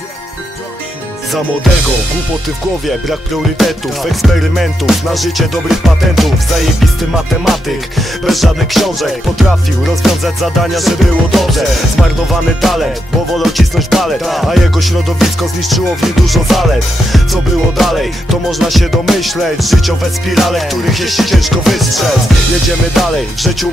Death Production. Za młodego, głupoty w głowie, brak priorytetów Eksperymentów, na życie dobrych patentów. Zajebisty matematyk, bez żadnych książek. Potrafił rozwiązać zadania, że było dobrze. Zmarnowany talent, bo wolał cisnąć balet. A jego środowisko zniszczyło w nim dużo zalet. Co było dalej, to można się domyśleć. Życiowe spirale, których jest ciężko wystrzec. Jedziemy dalej, w życiu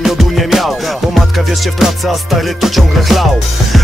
miodu nie miał. Bo matka wierzcie w pracę, a stary to ciągle chlał.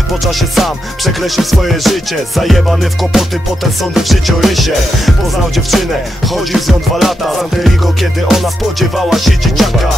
Po czasie sam przekreślił swoje życie. Zajebany w kłopoty, potem sądy w życiorysie Poznał dziewczynę, chodził z nią dwa lata. Go, kiedy ona spodziewała się dzieciaka.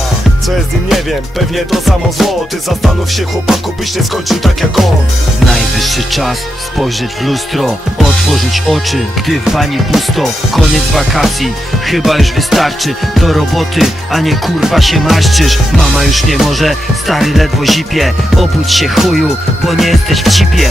Co jest z nim nie wiem, pewnie to samo zło. Ty zastanów się chłopaku, byś nie skończył tak jak on. Najwyższy czas spojrzeć w lustro Otworzyć oczy, gdy w bani pusto. Koniec wakacji, chyba już wystarczy. Do roboty, a nie kurwa się marszczysz. Mama już nie może, stary ledwo zipie. Obudź się chuju, bo nie jesteś w cipie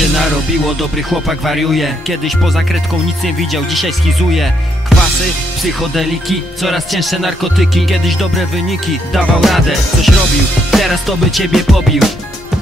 się narobiło, dobry chłopak wariuje. Kiedyś poza kredką nic nie widział, dzisiaj schizuje. Kwasy, psychodeliki, coraz cięższe narkotyki. Kiedyś dobre wyniki, dawał radę, coś robił Teraz to by ciebie pobił.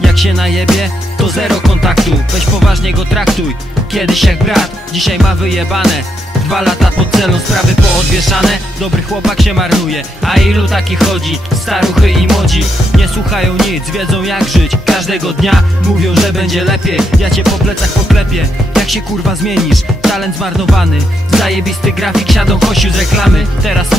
Jak się najebie, to zero kontaktu. Weź poważnie go traktuj Kiedyś jak brat, dzisiaj ma wyjebane Dwa lata pod celą, sprawy poodwieszane. Dobry chłopak się marnuje, a ilu takich chodzi? Staruchy i młodzi nie słuchają nic, wiedzą jak żyć. Każdego dnia mówią, że będzie lepiej. Ja cię po plecach poklepię. Jak się kurwa zmienisz? Talent zmarnowany. Zajebisty grafik, siadą kościół z reklamy. Teraz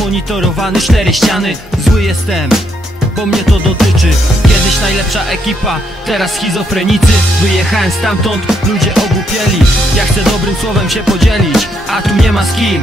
monitorowany, cztery ściany. Zły jestem bo mnie to dotyczy. Kiedyś najlepsza ekipa, teraz schizofrenicy. Wyjechałem stamtąd, ludzie ogłupieli Ja chcę dobrym słowem się podzielić, a tu nie ma z kim.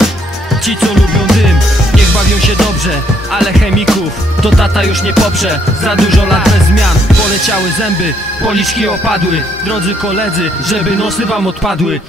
Ci co lubią dym, niech bawią się dobrze Ale chemików, to tata już nie poprze. Za dużo lat bez zmian, poleciały zęby Policzki opadły, drodzy koledzy Żeby nosy wam odpadły.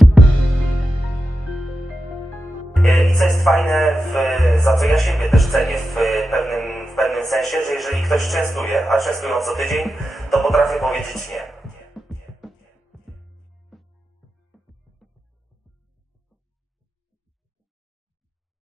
E, I co jest fajne, w, za co ja siebie też cenię w w pewnym sensie, że jeżeli ktoś częstuje, a częstują co tydzień, to potrafię powiedzieć nie.